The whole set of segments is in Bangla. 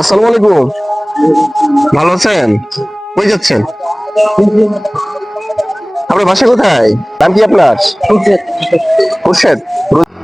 আসসালামু আলাইকুম। ভালো আছেন? কই যাচ্ছেন? আপনার বাসা কোথায়? নাম কি আপনার? খুরশেদ।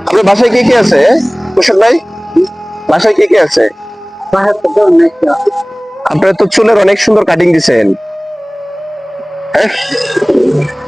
আপনার বাসায় কে কে আছে? খুরশেদ ভাই? বাসায় কে কে আছে? আপনার তো চুলের অনেক সুন্দর কাটিং দিছেন। হ্যাঁ?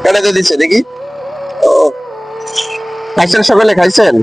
কাটাতে দিচ্ছে দেখি। খাইছেন সকালে? খাইছেন?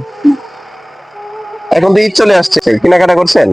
এখন তো ঈদ চলে আসছে কেনাকাটা করছেন?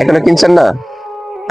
এখনও কিনছেন না?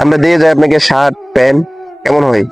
আমরা দিয়ে যাই আপনাকে শার্ট প্যান্ট কেমন হয়?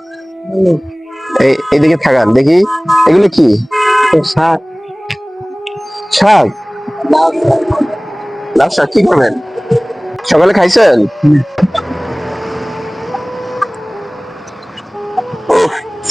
এই এইদিকে থাকান দেখি এগুলো কি? শাক শাক লাল শাক কি করবেন? সকালে খাইছেন?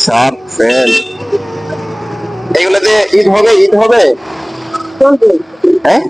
Shirt pant. এগুলোতে ঈদ হবে ঈদ হবে? হ্যাঁ?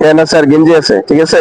প্যান্ট আছে আর গেঞ্জি আছে? ঠিক আছে?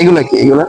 এগুলা কি? এগুলা?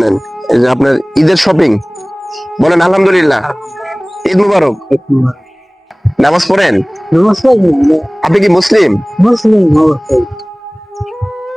নেন এই যে আপনার ঈদের শপিং বলেন আলহামদুলিল্লাহ। ঈদ মুবারক। নামাজ পড়েন? আপনি কি মুসলিম?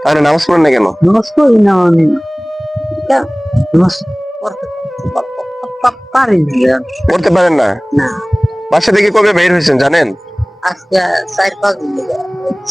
তাহলে নামাজ পড়েন না কেন? পড়তে পারেন না। বাসা থেকে কবে বের হয়েছেন জানেন? চার পাঁচ দিন।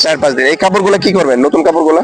চার পাঁচ দিন। এই কাপড়গুলো কি করবেন? নতুন কাপড়গুলো?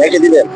রেখে দিবেন।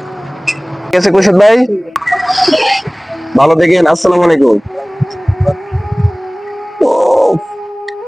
ঠিক আছে কুশল ভাই? ভালো দেখেন আসসালামু আলাইকুম।